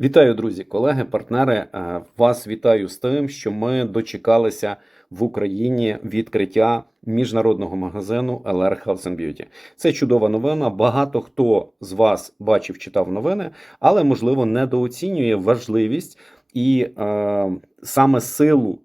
Вітаю, друзі, колеги, партнери. Е, Вас вітаю з тим, що ми дочекалися в Україні відкриття міжнародного магазину LR Health and Beauty. Це чудова новина. Багато хто з вас бачив, читав новини, але можливо недооцінює важливість і е, саме силу.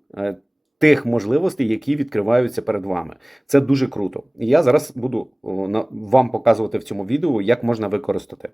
Тих можливостей, які відкриваються перед вами, це дуже круто. І я зараз буду вам показувати в цьому відео, як можна використати.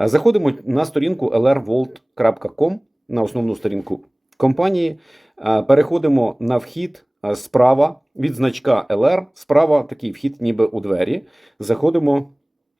Е, Заходимо на сторінку lrvolt.com, на основну сторінку компанії. Е, Переходимо на вхід е, справа від значка LR. Справа такий вхід, ніби у двері. Заходимо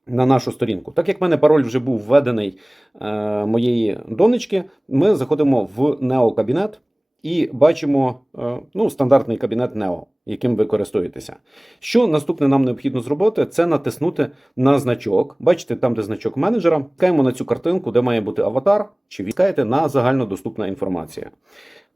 на нашу сторінку. Так як в мене пароль вже був введений е, моєї донечки, ми заходимо в Neo кабінет і бачимо е, ну, стандартний кабінет Neo, яким ви користуєтеся. Що наступне нам необхідно зробити, це натиснути на значок. Бачите, там, де значок менеджера, тикаємо на цю картинку, де має бути аватар, чи відкаєте на загальнодоступна інформація.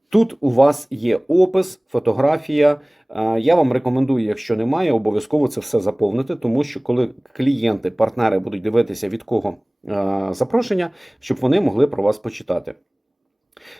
Тут у вас є опис, фотографія. Е, Я вам рекомендую, якщо немає, обов'язково це все заповнити, тому що коли клієнти, партнери будуть дивитися від кого е, запрошення, щоб вони могли про вас почитати.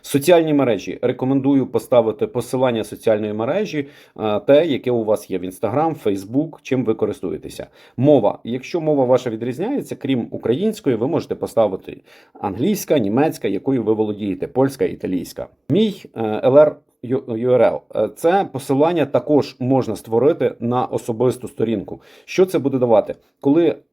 Соціальні мережі рекомендую поставити посилання соціальної мережі, е, те, яке у вас є в Instagram, Facebook, чим ви користуєтеся. Мова. Якщо мова ваша відрізняється, крім української, ви можете поставити англійська, німецька, якою ви володієте, польська, італійська. Мій е, LR URL. Е, Це посилання також можна створити на особисту сторінку. Що це буде давати? Коли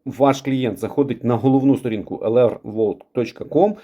ваш клієнт заходить на головну сторінку lrvolt.com,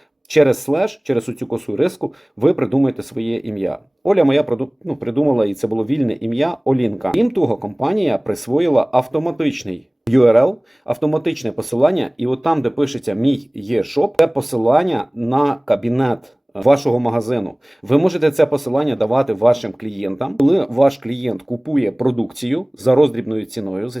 через слеш, через оцю косу риску, ви придумаєте своє ім'я. Оля моя ну, придумала, і це було вільне ім'я Олінка. Крім того, компанія присвоїла автоматичний URL, автоматичне посилання, і от там, де пишеться мій є шоп, це посилання на кабінет. Е, Вашого магазину ви можете це посилання давати вашим клієнтам. Коли ваш клієнт купує продукцію за роздрібною ціною, за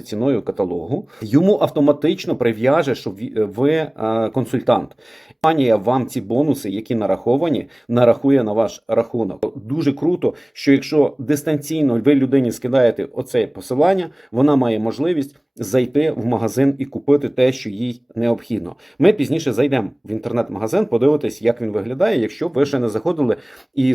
ціною каталогу, йому автоматично прив'яже, що ві- ви е, консультант. Компанія вам ці бонуси, які нараховані, нарахує на ваш рахунок. Дуже круто, що якщо дистанційно ви людині скидаєте оце посилання, вона має можливість зайти в магазин і купити те, що їй необхідно. Ми пізніше зайдемо в інтернет-магазин, подивитись, як він виглядає, якщо ви ще не заходили. І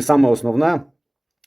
саме основне.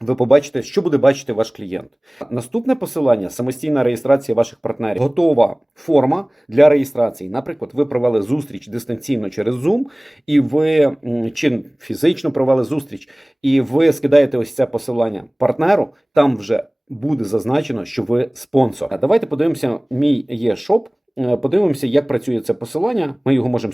Ви побачите, що буде бачити ваш клієнт. Наступне посилання самостійна реєстрація ваших партнерів. Готова форма для реєстрації. Наприклад, ви провели зустріч дистанційно через Zoom, і ви чи фізично провели зустріч, і ви скидаєте ось це посилання партнеру. Там вже буде зазначено, що ви спонсор. Давайте подивимося. Мій є шоп. Е, Подивимося, як працює це посилання. Ми його можемо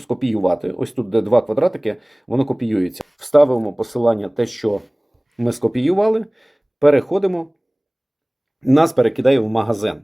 скопіювати. Ось тут, де два квадратики, воно копіюється. Вставимо посилання, те, що ми скопіювали, переходимо, нас перекидає в магазин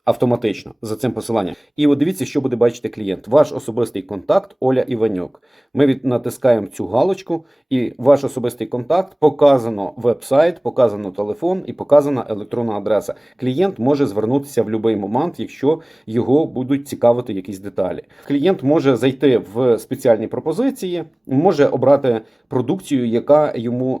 автоматично за цим посиланням. І от дивіться, що буде бачити клієнт. Ваш особистий контакт Оля Іванюк. Ми від, натискаємо цю галочку, і ваш особистий контакт показано веб-сайт, показано телефон і показана електронна адреса. Клієнт може звернутися в будь-який момент, якщо його будуть цікавити якісь деталі. Клієнт може зайти в спеціальні пропозиції, може обрати продукцію, яка йому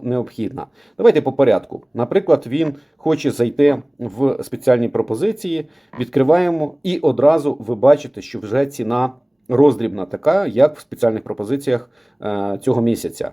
необхідна. Давайте по порядку. Наприклад, він хоче зайти в спеціальні пропозиції, відкриваємо, і одразу ви бачите, що вже ціна роздрібна така, як в спеціальних пропозиціях е, цього місяця.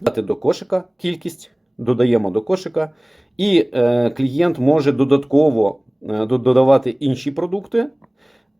Дати до кошика кількість, додаємо до кошика, і е, клієнт може додатково е, додавати інші продукти,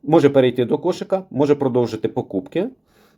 може перейти до кошика, може продовжити покупки.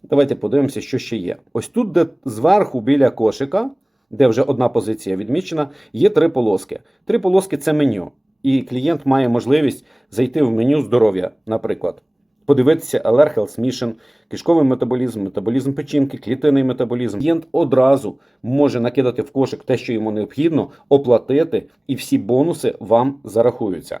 Давайте подивимося, що ще є. Ось тут, де зверху біля кошика, де вже одна позиція відмічена, є три полоски. Три полоски це меню. І клієнт має можливість зайти в меню здоров'я, наприклад. Подивитися LR Health Mission, кишковий метаболізм, метаболізм печінки, клітинний метаболізм. Клієнт одразу може накидати в кошик те, що йому необхідно, оплатити, і всі бонуси вам зарахуються.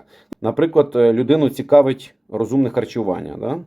Наприклад, е, людину цікавить розумне харчування. Да?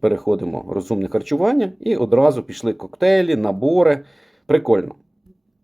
Переходимо розумне харчування і одразу пішли коктейлі, набори. Прикольно.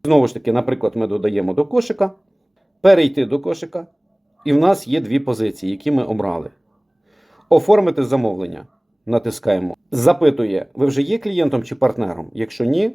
Знову ж таки, наприклад, ми додаємо до кошика, перейти до кошика, і в нас є дві позиції, які ми обрали. Оформити замовлення. Натискаємо. Запитує, ви вже є клієнтом чи партнером? Якщо ні,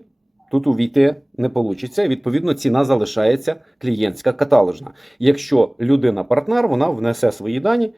тут увійти не вийде. Відповідно, ціна залишається клієнтська каталожна. Якщо людина партнер, вона внесе свої дані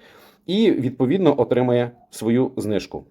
і відповідно отримає свою знижку.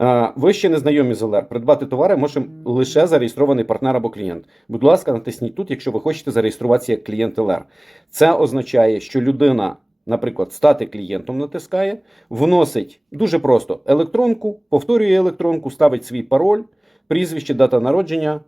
Е, Ви ще не знайомі з ЛР. Придбати товари може лише зареєстрований партнер або клієнт. Будь ласка, натисніть тут, якщо ви хочете зареєструватися як клієнт ЛР. Це означає, що людина, наприклад, стати клієнтом натискає, вносить дуже просто електронку, повторює електронку, ставить свій пароль, прізвище, дата народження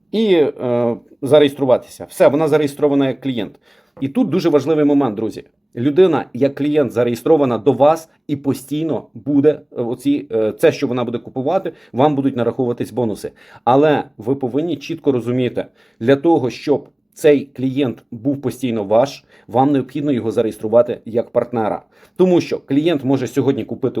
і е, зареєструватися. Все, вона зареєстрована як клієнт. І тут дуже важливий момент, друзі. Людина як клієнт зареєстрована до вас і постійно буде е, оці, е, це, що вона буде купувати, вам будуть нараховуватись бонуси. Але ви повинні чітко розуміти, для того, щоб цей клієнт був постійно ваш, вам необхідно його зареєструвати як партнера. Тому що клієнт може сьогодні купити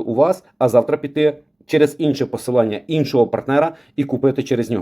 у вас, а завтра піти через інше посилання іншого партнера і купити через нього.